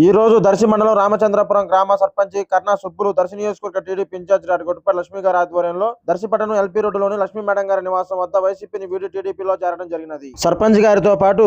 ఈ రోజు దర్శి మండలం రామచంద్రపురం గ్రామ సర్పంచి కర్ణా సుబ్బులు దర్శి నియోజకవర్గ TDP in charge doctor Gottupalli Lakshmi గారి ఆధ్వర్యంలో దర్శిపట్టణం ఎల్పీ రోడ్డులోని లక్ష్మీ మేడం గారి నివాసం వద్ద వైసీపీని వీడి టీడీపీలో చేరడం జరిగినది. సర్పంచ్ గారితో పాటు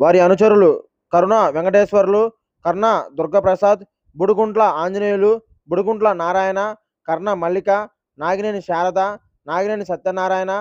వారి అనుచరులు కరుణ వెంకటేశ్వర్లు కర్ణ దుర్గప్రసాద్ బుడుగుంట్ల ఆంజనేయులు బుడుగుంట్ల నారాయణ కర్ణ మల్లిక నాగినేని శారద నాగినేని సత్యనారాయణ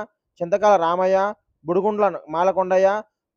చింతకాల రామయ్య బుడుగుంట్ల మాలకొండయ్య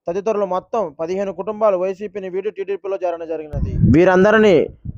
తదితరులు మొత్తం పదిహేను కుటుంబాలు వైసీపీని వీడి టీడీపీలో చేరడం జరిగినది. వీరందరినీ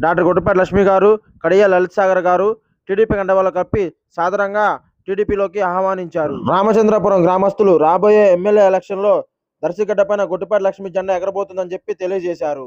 డాక్టర్ గుట్టపేట లక్ష్మి గారు కడియ లలిత్ సాగర్ గారు టీడీపీ కండవాళ్ళు కప్పి సాదరంగా టీడీపీలోకి ఆహ్వానించారు. రామచంద్రపురం గ్రామస్తులు రాబోయే ఎమ్మెల్యే ఎలక్షన్లో దర్శిగడ్డపైన గుట్టపేట లక్ష్మి జెండా ఎగరబోతుందని చెప్పి తెలియజేశారు.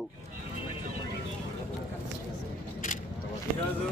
ఈరోజు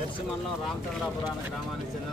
దర్శిమండలం రామచంద్రాపురం గ్రామానికి చెందిన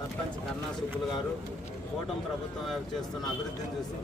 సర్పంచ్ కన్నా సుబ్బులు గారు కూటమి ప్రభుత్వం చేస్తున్న అభివృద్ధిని చూసి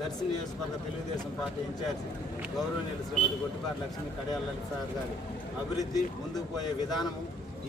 దర్శి నియోజకవర్గ తెలుగుదేశం పార్టీ ఇన్ఛార్జి గౌరవనీయులు శ్రీమతి గొట్టిపాటి లక్ష్మి కడియాల లలిత సార్ గారి అభివృద్ధి ముందుకు పోయే విధానము.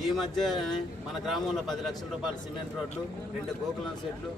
ఈ మధ్య మన గ్రామంలో పది లక్షల రూపాయల సిమెంట్ రోడ్లు రెండు గోకులం సెట్లు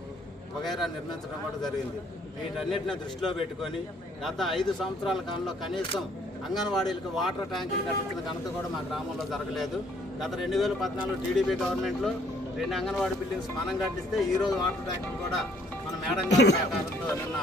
వగైరా నిర్మించడం కూడా జరిగింది. వీటన్నిటిని దృష్టిలో పెట్టుకొని గత ఐదు సంవత్సరాల కాలంలో కనీసం అంగన్వాడీలకు వాటర్ ట్యాంకులు కట్టించిన ఘనత కూడా మా గ్రామంలో జరగలేదు. గత రెండు వేల పద్నాలుగు టీడీపీ గవర్నమెంట్లో రెండు అంగన్వాడీ బిల్డింగ్స్ మనం కట్టిస్తే ఈ రోజు వాటర్ ట్యాంకులు కూడా మన మేడం గారి సహకారంతో నిన్న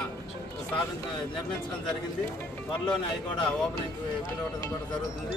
స్థాపించ నిర్మించడం జరిగింది. త్వరలోనే అవి కూడా ఓపెనింగ్ పిలవడం కూడా జరుగుతుంది.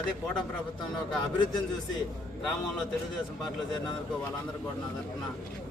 అదే కూటమి ప్రభుత్వంలో ఒక అభివృద్ధిని చూసి గ్రామంలో తెలుగుదేశం పార్టీలో చేరినందుకు వాళ్ళందరూ కూడా నా తరఫున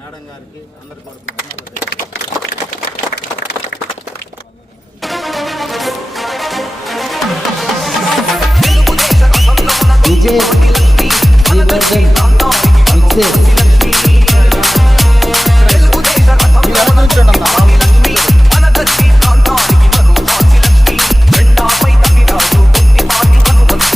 మేడం గారికి అందరికీ కూడా కృతజ్ఞతలు తెలియజేస్తున్నాను.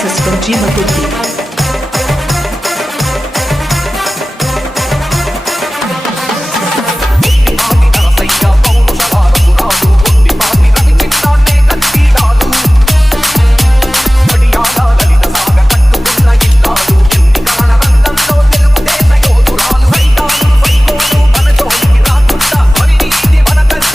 Peças Fandima Tupi.